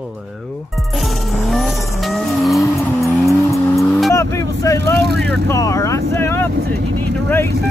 Hello. Of people say lower your car. I say opposite. You need to raise it.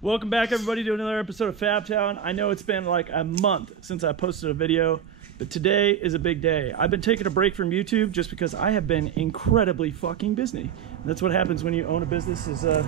Welcome back, everybody, to another episode of Fab Town. I know it's been like a month since I posted a video, but today is a big day. I've been taking a break from YouTube just because I have been incredibly fucking busy. And that's what happens when you own a business. Is uh,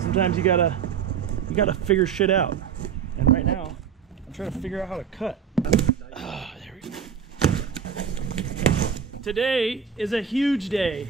sometimes you gotta you gotta figure shit out. And right now, I'm trying to figure out how to cut. Go. Today is a huge day,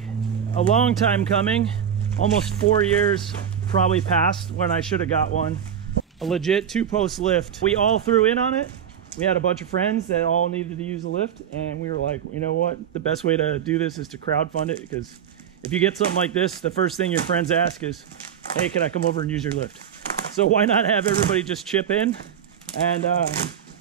a long time coming, almost four years probably passed when I should have got one. A legit two post lift. We all threw in on it. We had a bunch of friends that all needed to use a lift, and we were like, you know what? The best way to do this is to crowdfund it because if you get something like this, the first thing your friends ask is, hey, can I come over and use your lift? So why not have everybody just chip in? And uh,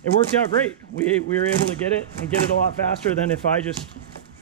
it worked out great. We, we were able to get it and get it a lot faster than if I just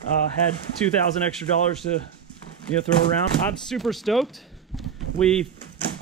uh, had 2,000 extra dollars to you know, throw around. I'm super stoked we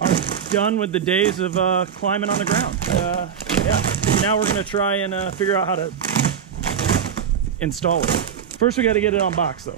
are done with the days of uh, climbing on the ground. Uh, yeah, now we're gonna try and uh, figure out how to install it. First, we got to get it on box though.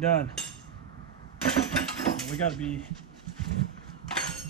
Done. We got to be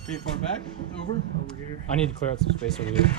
Pretty far back, over. over here. I need to clear out some space over here.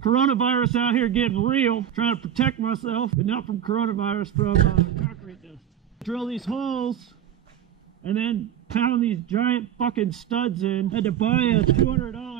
Coronavirus out here getting real. Trying to protect myself, but not from coronavirus, from uh, concrete dust. Drill these holes, and then pound these giant fucking studs in. Had to buy a $200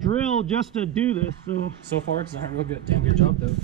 drill just to do this. So So far, it's a real good, damn good job though.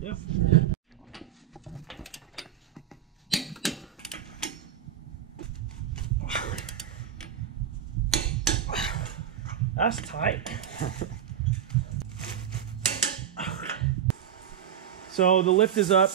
yeah. That's tight. so the lift is up,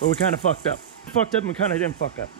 but we kind of fucked up. Fucked up and we kind of didn't fuck up.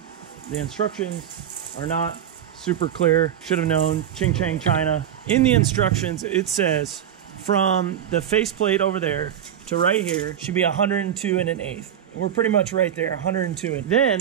The instructions are not super clear. Should have known. Ching Chang China. In the instructions, it says from the faceplate over there to right here should be 102 and an eighth. We're pretty much right there, 102 and then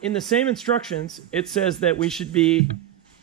in the same instructions, it says that we should be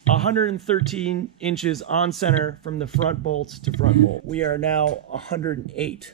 113 inches on center from the front bolts to front bolt. We are now 108.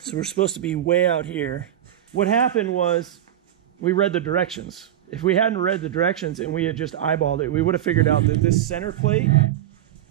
So we're supposed to be way out here. What happened was we read the directions. If we hadn't read the directions and we had just eyeballed it, we would have figured out that this center plate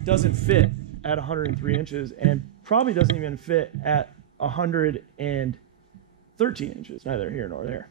doesn't fit at 103 inches and probably doesn't even fit at 113 inches. Neither here nor there.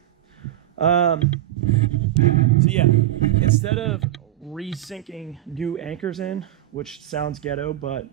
Um, so yeah, instead of resinking new anchors in, which sounds ghetto, but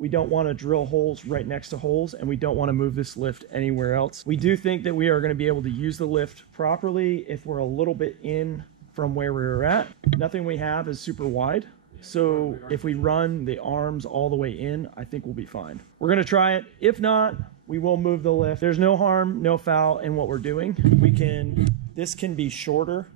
we don't want to drill holes right next to holes and we don't want to move this lift anywhere else. We do think that we are going to be able to use the lift properly if we're a little bit in from where we were at. Nothing we have is super wide. So if we run the arms all the way in, I think we'll be fine. We're going to try it. If not, we will move the lift. There's no harm, no foul in what we're doing. We can, this can be shorter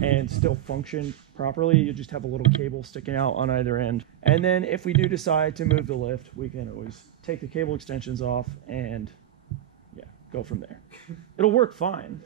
and still function properly. You just have a little cable sticking out on either end. And then if we do decide to move the lift, we can always take the cable extensions off and yeah, go from there. It'll work fine.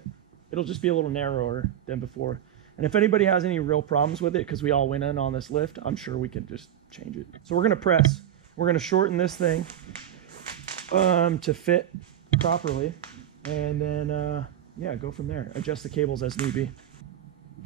It'll just be a little narrower than before. And if anybody has any real problems with it, because we all went in on this lift, I'm sure we can just change it. So we're gonna press. We're gonna shorten this thing um, to fit properly, and then uh, yeah, go from there. Adjust the cables as need be.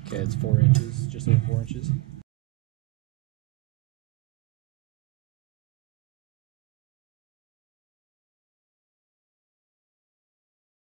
Okay, it's four inches, just over four inches.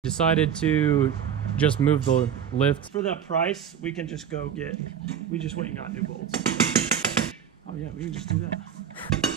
Decided to just move the lift. For that price, we can just go get. We just went and got new bolts. Oh yeah, we can just do that.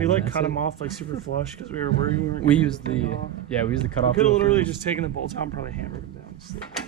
We like cut them off like super flush because we were worried we weren't. We used the off. yeah, we used the cutoff. Could have literally just taken the bolts out and probably hammered them down.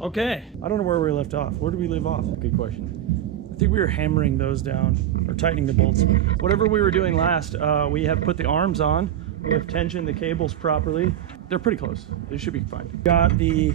Okay, I don't know where we left off. Where did we leave off? Good question. I think we were hammering those down or tightening the bolts. Whatever we were doing last, uh, we have put the arms on. We have tensioned the cables properly. They're pretty close. They should be fine. Got the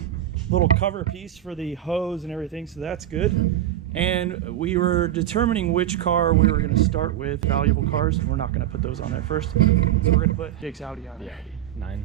little cover piece for the hose and everything, so that's good. And we were determining which car we were going to start with. Valuable cars. We're not going to put those on there first. So we're going to put Jake's Audi on. Yeah, nine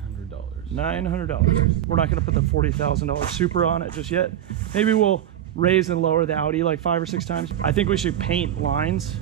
hundred dollars. Nine hundred dollars. We're not gonna put the forty thousand dollars Supra on it just yet. Maybe we'll raise and lower the Audi like five or six times. I think we should paint lines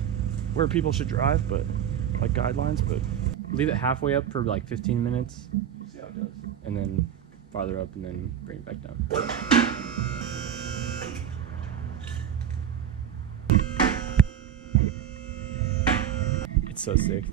where people should drive, but like guidelines. But Leave it halfway up for like fifteen minutes, see how it does. and then farther up, and then bring it back down. It's so sick.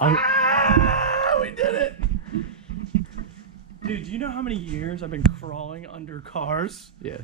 I'm, Ah, we did it, dude. Do you know how many years I've been crawling under cars? yeah.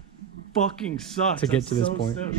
Fucking sucks. To get I'm to this so point. stoked.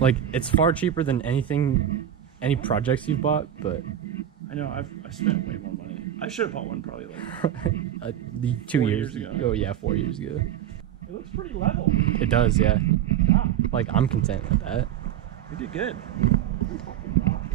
Like it's far cheaper than anything, any projects you've bought, but I know. I've I spent way more money. I should have bought one probably like. uh, the two Four years, years ago. Oh yeah, four years ago. It looks pretty level. It does, yeah. Wow, Like I'm content with that. we did good.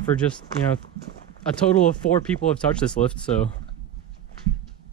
For just you know, a total of four people have touched this lift, so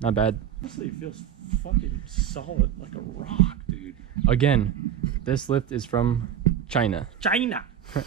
not bad. Honestly, it feels fucking solid like a rock, dude. Again, this lift is from China. China.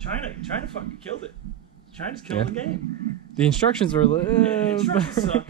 China, China fucking killed it. China's killing the game. the instructions were, li- Yeah, instructions suck.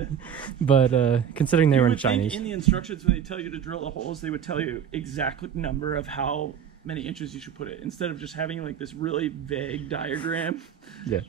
but uh, considering they You were in Chinese, In the instructions, when they tell you to drill the holes, they would tell you exact number of how many inches you should put it, instead of just having like this really vague diagram. yeah.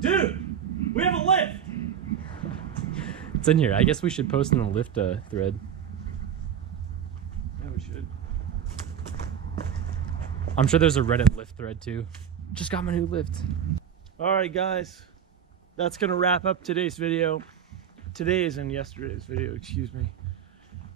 Dude, we have a lift. It's in here. I guess we should post in the lift uh, thread. Yeah, we should. I'm sure there's a Reddit lift thread too. Just got my new lift. All right, guys, that's gonna wrap up today's video. Today's and yesterday's video, excuse me.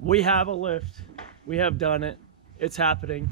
We have a lift. We have done it. It's happening.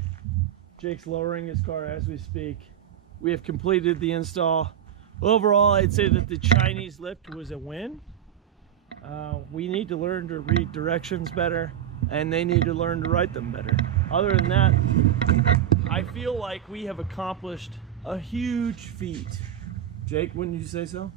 Jake's lowering his car as we speak. We have completed the install. Overall, I'd say that the Chinese lift was a win. Uh, we need to learn to read directions better, and they need to learn to write them better. Other than that, I feel like we have accomplished a huge feat. Jake, wouldn't you say so?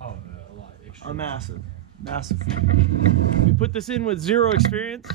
Oh, a lot. A massive, massive feat. We put this in with zero experience,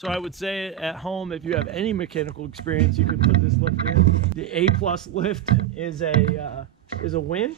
so I would say at home, if you have any mechanical experience, you could put this lift in. The A plus lift is a uh, is a win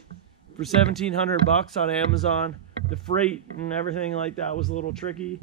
for seventeen hundred bucks on Amazon. The freight and everything like that was a little tricky,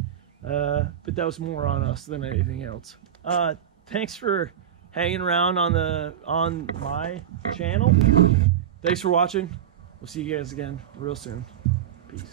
uh, but that was more on us than anything else. Uh, thanks for hanging around on the on my channel. Thanks for watching. We'll see you guys again real soon. Peace.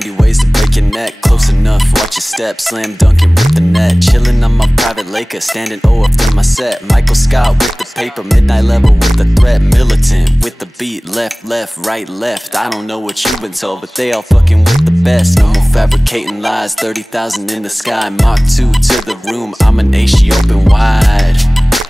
90 ways to break your neck. Close enough, watch your step, slam dunk and rip the net. Chillin' on my private Laker, standing O up in my set. Michael Scott with the paper, midnight level with the threat. Militant with the beat, left, left, right, left. I don't know what you've been told, but they all fucking with the best. No more fabricating lies, 30,000 in the sky. Mach 2 to the room, I'm an A, she open wide.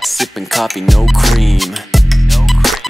Sipping coffee, no cream.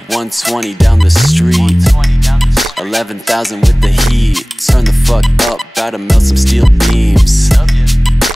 120 down the street. 11,000 with the heat. Turn the fuck up, bout to melt some steel beams.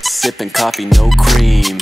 Sipping coffee, no cream.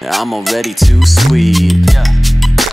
I'm already too sweet.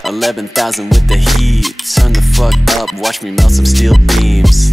11,000 with the heat. Turn the fuck up, watch me melt some steel beams.